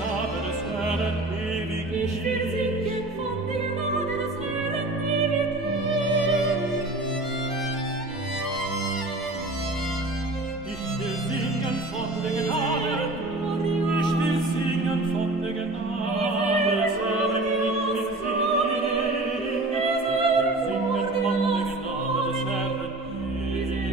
Gnade des Herrn ewig. Ich will singen